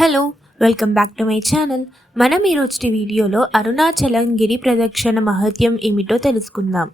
Hello welcome back to my channel. మనం ఈరోజు వీడియోలో అరుణాచలం గిరి ప్రదక్షిణ మహత్యం ఏమిటో తెలుసుకుందాం.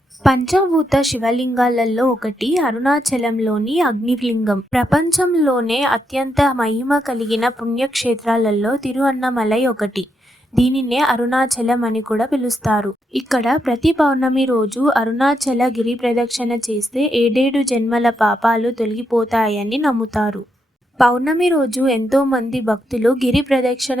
పంచభూత శివలింగాలలో ఒకటి అరుణాచలంలోని అగ్నిలింగం. ప్రపంచంలోనే అత్యంత మహిమ కలిగిన పుణ్యక్షేత్రాలలో తిరువన్నమలై ఒకటి. దీనినే అరుణాచలం అని కూడా పిలుస్తారు. ఇక్కడ ప్రతి పౌర్ణమి రోజు అరుణాచల గిరి ప్రదక్షిణ చేస్తే ఏడేడు జన్మల పాపాలు తొలగిపోతాయని నమ్ముతారు. పౌర్ణమి రోజు ఎంతోమంది భక్తులు గిరి ప్రదక్షిణ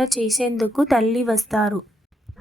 చేసేందుకు తల్లి వస్తారు.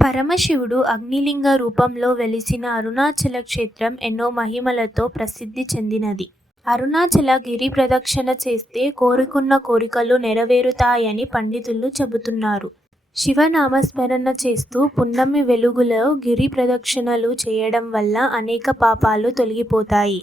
పరమశివుడు అగ్నిలింగ రూపంలో వెలిసిన అరుణాచల క్షేత్రం ఎన్నో మహిమలతో ప్రసిద్ధి చెందినది. అరుణాచల గిరి ప్రదక్షిణ చేస్తే కోరుకున్న కోరికలు నెరవేరుతాయని పండితులు చెబుతున్నారు. శివనామస్మరణ చేస్తూ పున్నమి వెలుగులో గిరి ప్రదక్షిణలు చేయడం వల్ల అనేక పాపాలు తొలగిపోతాయి.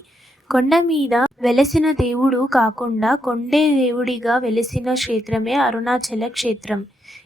కొండ మీద వెలసిన దేవుడు కాకుండా కొండే దేవుడిగా వెలసిన క్షేత్రమే అరుణాచల క్షేత్రం.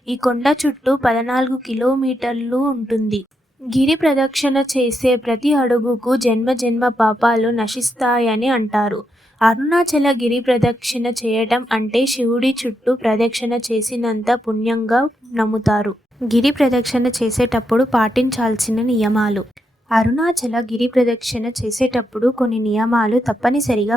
ఈ కొండ చుట్టూ పద్నాలుగు కిలోమీటర్లు ఉంటుంది. గిరి ప్రదక్షిణ చేసే ప్రతి అడుగుకు జన్మ జన్మ పాపాలు నశిస్తాయని అంటారు. అరుణాచల గిరి ప్రదక్షిణ చేయటం అంటే శివుడి చుట్టూ ప్రదక్షిణ చేసినంత పుణ్యంగా నమ్ముతారు. గిరి ప్రదక్షిణ చేసేటప్పుడు పాటించాల్సిన నియమాలు. అరుణాచల గిరి ప్రదక్షిణ చేసేటప్పుడు కొన్ని నియమాలు తప్పనిసరిగా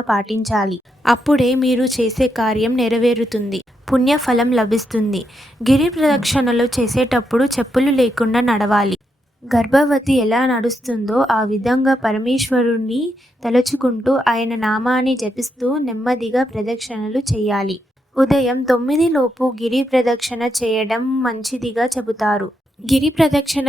పాటించాలి. అప్పుడే మీరు చేసే కార్యం నెరవేరుతుంది. పుణ్యఫలం లభిస్తుంది. గిరి ప్రదక్షిణలు చేసేటప్పుడు చెప్పులు లేకుండా నడవాలి. గర్భవతి ఎలా నడుస్తుందో ఆ విధంగా పరమేశ్వరుణ్ణి తలుచుకుంటూ ఆయన నామాన్ని జపిస్తూ నెమ్మదిగా ప్రదక్షిణలు చేయాలి. ఉదయం తొమ్మిదిలోపు గిరి ప్రదక్షిణ చేయడం మంచిదిగా చెబుతారు. గిరి ప్రదక్షిణ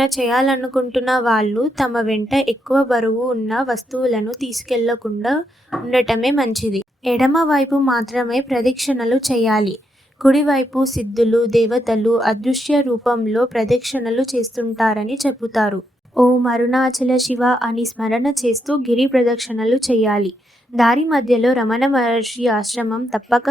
చేయాలనుకుంటున్న వాళ్ళు తమ వెంట ఎక్కువ బరువు ఉన్న వస్తువులను తీసుకెళ్ళకుండా ఉండటమే మంచిది. ఎడమ వైపు మాత్రమే ప్రదక్షిణలు చేయాలి. కుడివైపు సిద్ధులు దేవతలు అదృశ్య రూపంలో ప్రదక్షిణలు చేస్తుంటారని చెబుతారు. ఓ మరుణాచల శివ అని స్మరణ చేస్తూ గిరి ప్రదక్షిణలు చేయాలి. దారి మధ్యలో రమణ మహర్షి ఆశ్రమం తప్పక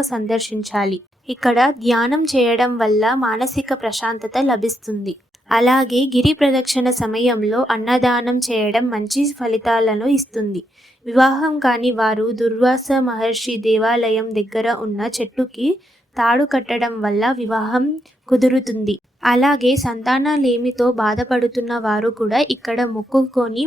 సందర్శించాలి. ఇక్కడ ధ్యానం చేయడం వల్ల మానసిక ప్రశాంతత లభిస్తుంది. అలాగే గిరి ప్రదక్షిణ సమయంలో అన్నదానం చేయడం మంచి ఫలితాలను ఇస్తుంది. వివాహం కాని వారు దుర్వాస మహర్షి దేవాలయం దగ్గర ఉన్న చెట్టుకి తాడు కట్టడం వల్ల వివాహం కుదురుతుంది. అలాగే సంతానలేమితో బాధపడుతున్న వారు కూడా ఇక్కడ మొక్కుకొని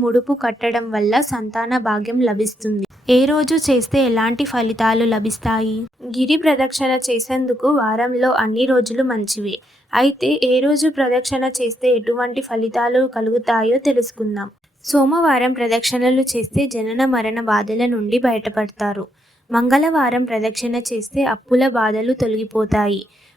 ముడుపు కట్టడం వల్ల సంతాన భాగ్యం లభిస్తుంది. ఏ రోజు చేస్తే ఎలాంటి ఫలితాలు లభిస్తాయి? గిరి ప్రదక్షిణ చేసేందుకు వారంలో అన్ని రోజులు మంచివే. అయితే ఏ రోజు ప్రదక్షిణ చేస్తే ఎటువంటి ఫలితాలు కలుగుతాయో తెలుసుకుందాం. సోమవారం ప్రదక్షిణలు చేస్తే జనన మరణ బాధల నుండి బయటపడతారు. మంగళవారం ప్రదక్షిణ చేస్తే అప్పుల బాధలు తొలగిపోతాయి.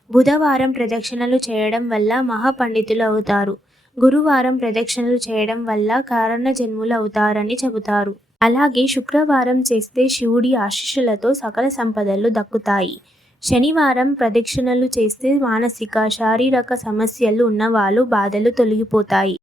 బుధవారం ప్రదక్షిణలు చేయడం వల్ల మహాపండితులు అవుతారు. గురువారం ప్రదక్షిణలు చేయడం వల్ల కారణ జన్ములు అవుతారని చెబుతారు. అలాగే శుక్రవారం చేస్తే శివుడి ఆశీస్సులతో సకల సంపదలు దక్కుతాయి. శనివారం ప్రదక్షిణలు చేస్తే మానసిక శారీరక సమస్యలు ఉన్నవాళ్ళు బాధలు తొలగిపోతాయి.